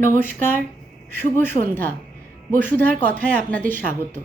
নমস্কার, শুভ সন্ধ্যা। বসুধার কথায় আপনাদের স্বাগত।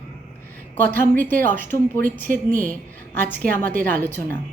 কথামৃতের অষ্টম পরিচ্ছেদ নিয়ে আজকে আমাদের আলোচনা।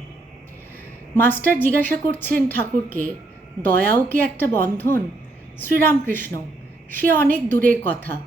মাস্টার জিজ্ঞাসা করছেন ঠাকুরকে, দয়াও কি একটা বন্ধন? শ্রীরামকৃষ্ণ, সে অনেক দূরের কথা।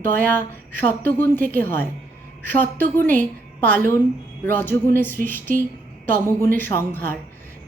দয়া সত্যগুণ থেকে হয়। সত্যগুণে পালন, রজগুণে সৃষ্টি, তমগুণে সংহার।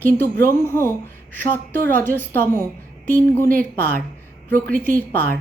কিন্তু ব্রহ্ম সত্য রজস্তম তিন গুণের পার। প্রকৃতির পার।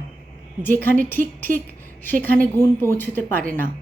যেখানে ঠিক ঠিক সেখানে গুণ পৌঁছতে পারে না।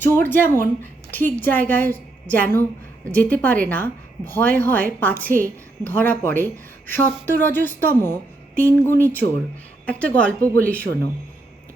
চোর যেমন ঠিক জায়গায় যেন যেতে পারে না, ভয় হয় পাছে ধরা পড়ে। সত্য রজস্তম তিন গুণী চোর। একটা গল্প বলি শোনো।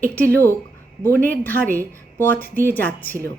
একটি লোক বনের ধারে পথ দিয়ে যাচ্ছিল।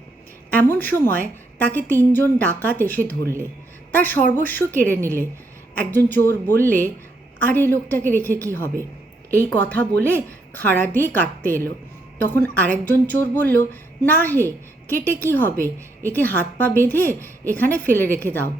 এমন সময় তাকে তিনজন ডাকাত এসে ধরলে। তার সর্বস্ব কেড়ে নিলে। একজন চোর বললে, আর এই লোকটাকে রেখে কি হবে? এই কথা বলে খাড়া দিয়ে কাটতে এলো। তখন আরেকজন চোর বলল, না হে, কেটে কি হবে? একে হাত পা বেঁধে এখানে ফেলে রেখে দাও।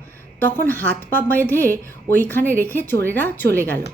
তখন হাত পা বেঁধে ওইখানে রেখে চোরেরা চলে গেল।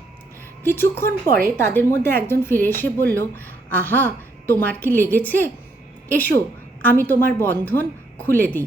কিছুক্ষণ পরে তাদের মধ্যে একজন ফিরে এসে বলল, আহা, তোমার কি লেগেছে? এসো, আমি তোমার বন্ধন খুলে দিই।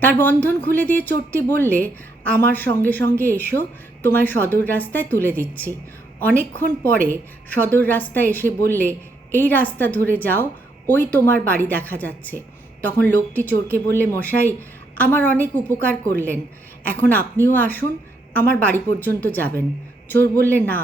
তার বন্ধন খুলে দিয়ে চোরটি বললে, আমার সঙ্গে সঙ্গে এসো, তোমায় সদর রাস্তায় তুলে দিচ্ছি। অনেকক্ষণ পরে সদর রাস্তায় এসে বললে, এই রাস্তা ধরে যাও, ওই তোমার বাড়ি দেখা যাচ্ছে। তখন লোকটি চোরকে বললে, মশাই, আমার অনেক উপকার করলেন। এখন আপনিও আসুন, আমার বাড়ি পর্যন্ত যাবেন। চোর বললে, না,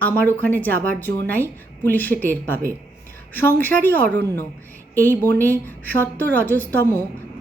আমার ওখানে যাবার জো নাই, পুলিশে টের পাবে। সংসারই অরণ্য। এই বনে সত্য রজস্তম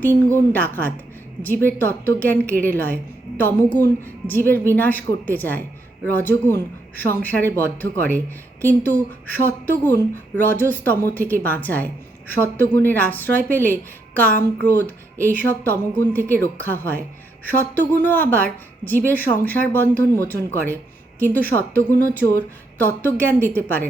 তিনগুণ ডাকাত, জীবের তত্ত্বজ্ঞান কেড়ে লয়, তমগুণ জীবের বিনাশ করতে যায় রজগুণ সংসারে বদ্ধ করে, কিন্তু সত্যগুণ রজস্তম থেকে বাঁচায়। সত্যগুণের আশ্রয় পেলে কাম, ক্রোধ এইসব তমগুণ থেকে রক্ষা হয়। সত্যগুণও আবার জীবের সংসার বন্ধন মোচন করে, কিন্তু সত্যগুণও চোর তত্ত্বজ্ঞান দিতে পারে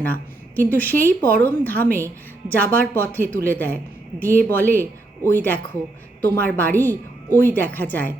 না। কিন্তু সেই পরম ধামে যাবার পথে তুলে দেয়। দিয়ে বলে, ওই দেখো, তোমার বাড়ি ওই দেখা যায়।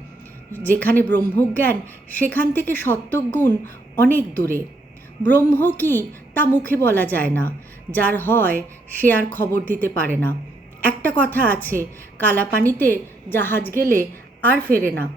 যেখানে ব্রহ্মজ্ঞান, সেখান থেকে সত্যগুণ অনেক দূরে। ব্রহ্ম কি তা মুখে বলা যায় না। যার হয়, সে আর খবর দিতে পারে না। একটা কথা আছে, কালাপানিতে জাহাজ গেলে আর ফেরে না।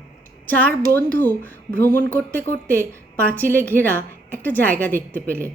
চার বন্ধু ভ্রমণ করতে করতে পাঁচিলে ঘেরা একটা জায়গা দেখতে পেলে।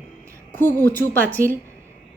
খুব উঁচু পাঁচিল,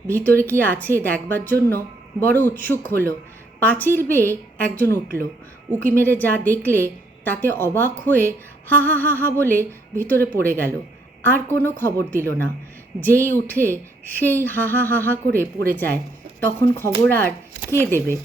ভিতরে কি আছে দেখবার জন্য বড় উৎসুক হলো। পাঁচিল বেয়ে একজন উঠল। উকি মেরে যা দেখলে তাতে অবাক হয়ে হা হা হা হা বলে ভিতরে পড়ে গেল। আর কোনো খবর দিল না। যেই উঠে সেই হা হা হা হা করে পড়ে যায়। তখন খবর আর কে দেবে?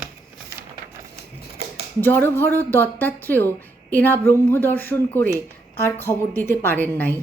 জড়ভরত দত্তাত্রেয় এরা ব্রহ্মদর্শন করে আর খবর দিতে পারেন নাই।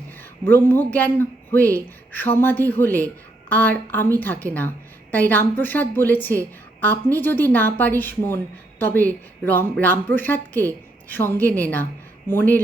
ব্রহ্মজ্ঞান হয়ে সমাধি হলে আর আমি থাকে না। তাই রামপ্রসাদ বলেছে, আপনি যদি না পারিস মন, তবে রম, রামপ্রসাদকে সঙ্গে নে না। মনে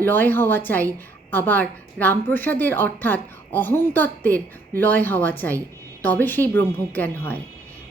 লয় হওয়া চাই, আবার রামপ্রসাদের অর্থাৎ অহংতত্ত্বের লয় হওয়া চাই, তবে সেই ব্রহ্মজ্ঞান হয়।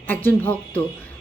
একজন ভক্ত,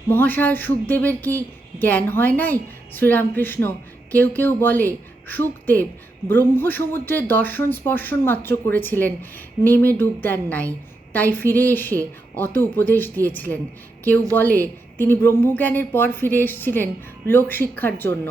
মহাশয় সুখদেবের কি জ্ঞান হয় নাই? শ্রীরামকৃষ্ণ কেউ কেউ বলে, সুখদেব ব্রহ্মসমুদ্রের দর্শন স্পর্শন মাত্র করেছিলেন, নেমে ডুব দেন নাই, তাই ফিরে এসে অত উপদেশ দিয়েছিলেন। কেউ বলে, তিনি ব্রহ্মজ্ঞানের পর ফিরে এসেছিলেন লোকশিক্ষার জন্য।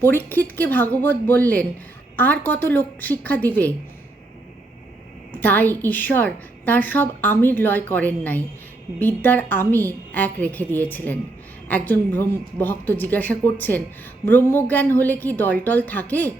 পরীক্ষিতকে ভাগবত বললেন, আর কত লোক শিক্ষা দিবে? তাই ঈশ্বর তার সব আমির লয় করেন নাই, বিদ্যার আমি এক রেখে দিয়েছিলেন। একজন ভক্ত জিজ্ঞাসা করছেন, ব্রহ্মজ্ঞান হলে কি দলটল থাকে?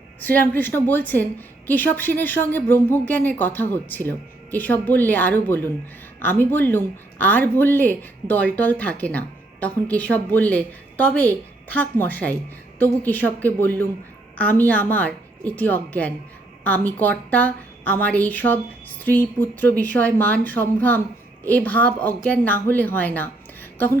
শ্রীরামকৃষ্ণ বলছেন, কেশব সেনের সঙ্গে ব্রহ্মজ্ঞানের কথা হচ্ছিল। কেশব বললে আরও বলুন। আমি বললুম, আর বললে দলটল থাকে না। তখন কেশব বললে, তবে থাক মশাই। তবু কেশবকে বললুম, আমি আমার, এটি অজ্ঞান। আমি কর্তা, আমার এই সব স্ত্রী পুত্র বিষয়, মান, সম্ভ্রাম, এ ভাব অজ্ঞান না হলে হয় না। তখন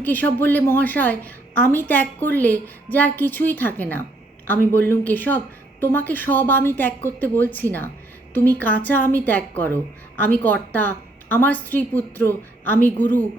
কেশব বললে, মহাশয়, আমি ত্যাগ করলে যার কিছুই থাকে না। আমি বললুম, কেশব, তোমাকে সব আমি ত্যাগ করতে বলছি না। তুমি কাঁচা আমি ত্যাগ করো। আমি কর্তা, আমার স্ত্রী পুত্র, আমি গুরু,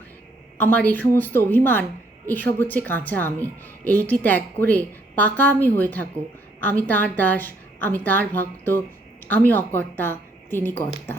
আমার এই সমস্ত অভিমান, এসব হচ্ছে কাঁচা আমি। এইটি ত্যাগ করে পাকা আমি হয়ে থাকো। আমি তার দাস, আমি তার ভক্ত, আমি অকর্তা, তিনি কর্তা।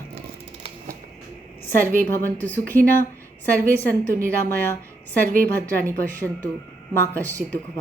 সর্বে ভবন্তু সুখিনা, সর্বে সন্তু নিরাময়া, সর্বে ভদ্রাণী পশ্যন্তু, মা কশ্চিৎ দুঃখ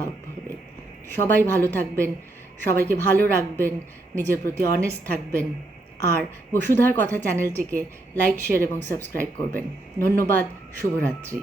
সবাই ভালো থাকবেন, সবাইকে ভালো রাখবেন, নিজের প্রতি অনেস্ট থাকবেন। আর বসুধার কথা চ্যানেলটিকে লাইক শেয়ার এবং সাবস্ক্রাইব করবেন। ধন্যবাদ, শুভরাত্রি।